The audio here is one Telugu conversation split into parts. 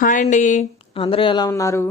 హాయ్ అండి. అందరూ ఎలా ఉన్నారు?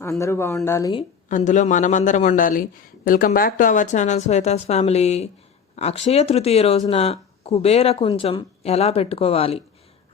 అందరూ బాగుండాలి. అందులో మనమందరం ఉండాలి. Welcome back to our channel Shweta's family. Akshaya Tritiya రోజున కుబేర కుంచం ఎలా పెట్టుకోవాలి?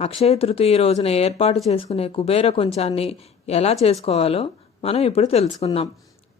అక్షయ తృతీయ రోజున ఏర్పాటు చేసుకునే కుబేర కుంచాన్ని ఎలా చేసుకోవాలో మనం ఇప్పుడు తెలుసుకుందాం.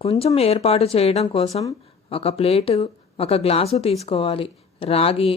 కొంచెం ఏర్పాటు చేయడం కోసం ఒక ప్లేటు ఒక గ్లాసు తీసుకోవాలి. రాగి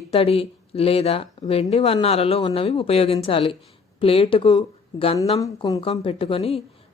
ఇత్తడి లేదా వెండి వర్ణాలలో ఉన్నవి ఉపయోగించాలి. ప్లేటుకు గంధం కుంకం పెట్టుకొని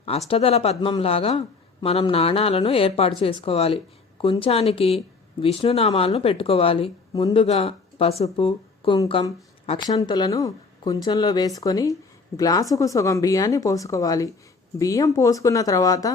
అష్టదళ పద్మంలాగా మనం నాణాలను ఏర్పాటు చేసుకోవాలి. కుంచానికి విష్ణునామాలను పెట్టుకోవాలి. ముందుగా పసుపు కుంకం అక్షంతులను కుంచంలో వేసుకొని గ్లాసుకు సగం బియ్యాన్ని పోసుకోవాలి. బియ్యం పోసుకున్న తర్వాత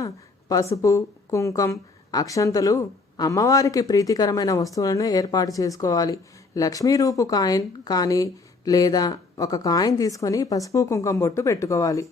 పసుపు కుంకం అక్షంతలు అమ్మవారికి ప్రీతికరమైన వస్తువులను ఏర్పాటు చేసుకోవాలి. లక్ష్మీ రూపు కాయిన్ కానీ లేదా ఒక కాయిన్ తీసుకొని పసుపు కుంకుమ బొట్టు పెట్టుకోవాలి.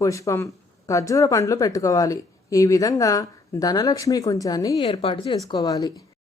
పుష్పం ఖర్జూర పండ్లు పెట్టుకోవాలి. ఈ విధంగా ధనలక్ష్మి కుంచాన్ని ఏర్పాటు చేసుకోవాలి.